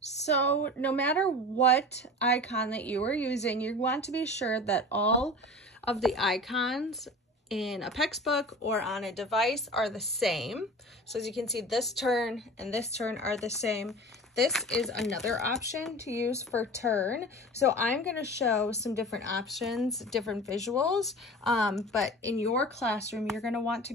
So no matter what icon that you are using, you want to be sure that all of the icons in a textbook or on a device are the same. So as you can see, this turn and this turn are the same. This is another option to use for turn. So I'm going to show some different options, different visuals, um, but in your classroom, you're going to want to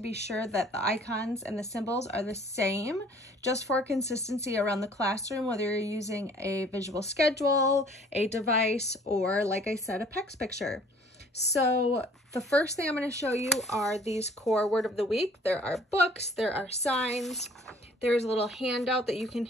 be sure that the icons and the symbols are the same just for consistency around the classroom, whether you're using a visual schedule, a device, or like I said, a PECS picture. So the first thing I'm going to show you are these core word of the week. There are books, there are signs, there's a little handout that you can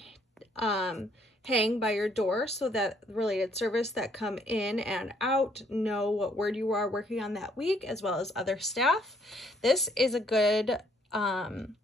um, hang by your door so that related service that come in and out know what word you are working on that week as well as other staff. This is a good um,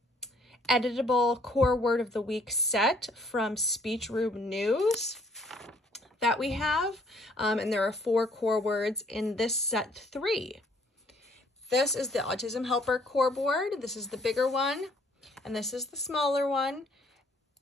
editable core word of the week set from Speech Room News that we have. Um, and there are four core words in this set three. This is the Autism Helper core board. This is the bigger one. And this is the smaller one.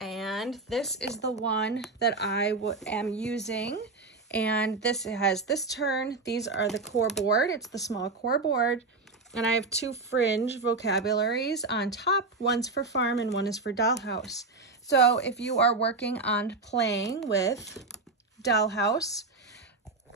And this is the one that I am using. And this has this turn. These are the core board. It's the small core board. And I have two fringe vocabularies on top. One's for farm and one is for dollhouse. So if you are working on playing with dollhouse,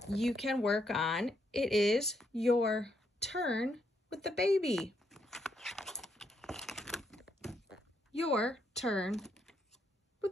you can work on it is your turn with the baby. Your turn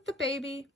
with the baby.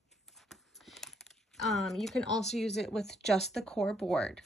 Um, you can also use it with just the core board.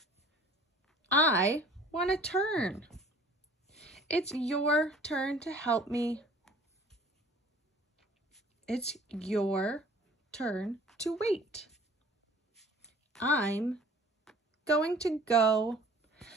I want to turn. It's your turn to help me. It's your turn to wait. I'm going to go.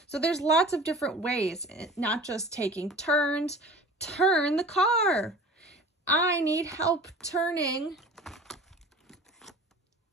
So there's lots of different ways, eh, not just taking turns. Turn the car. I need help turning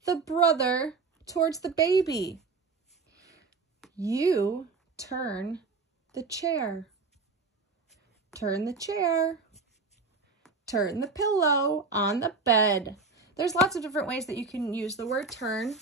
the brother towards the baby. You turn the chair. Turn the chair. Turn the pillow on the bed. There's lots of different ways that you can use the word turn.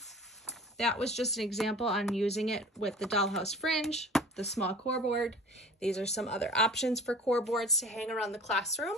That was just an example on using it with the dollhouse fringe, the small core board. These are some other options for core boards to hang around the classroom.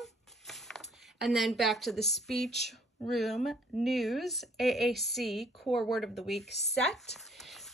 And then back to the speech Room News AAC Core Word of the Week set.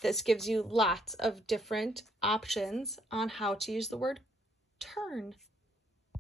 This gives you lots of different options on how to use the word turn.